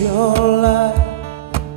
Your life,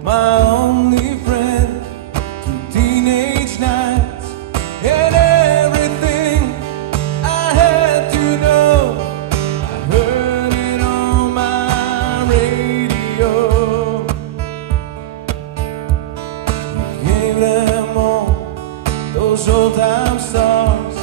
my only friend through teenage nights and everything I had to know. I heard it on my radio. You gave them all those old time stars.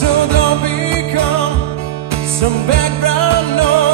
So don't become some background noise.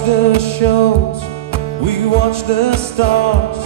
watch the shows, we watch the stars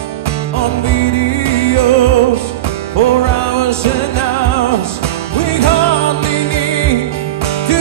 on videos for hours and hours. We hardly need to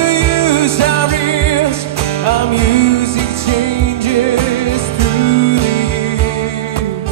use our ears. Our music changes through the years.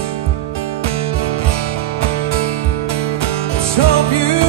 Let's hope you.